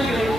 하나님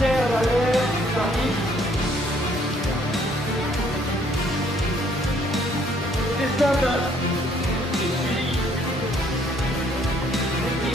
Derrière, les arbitres. C'est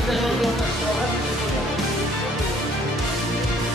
de l'orientation,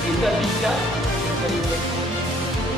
Établi 4.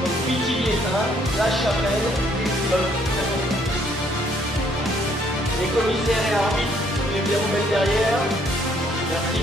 Donc Pithiviers 1, La Chapelle. Les commissaires et arbitres, vous voulez bien mettre derrière. Merci.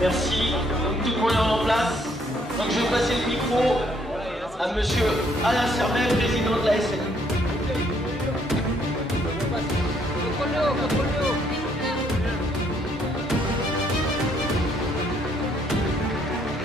Merci. Donc tout le monde est en place. Donc je vais passer le micro à monsieur Alain Sermet, président de la SN.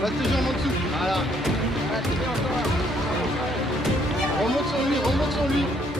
Passe tes jambes en dessous. Voilà. Remonte sur lui, remonte sur lui.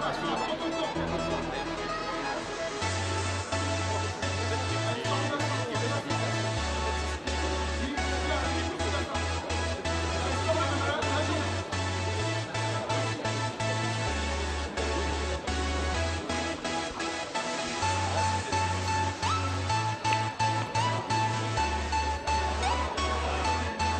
本当に。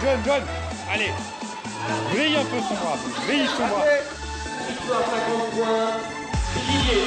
Allez, John, John. Allez. Brille un peu son bras. Brille son bras. Victoire 50 points. Plié.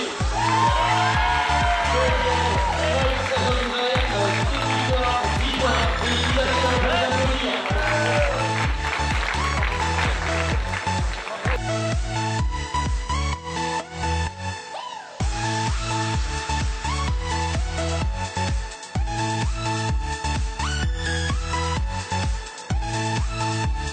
Deuxième,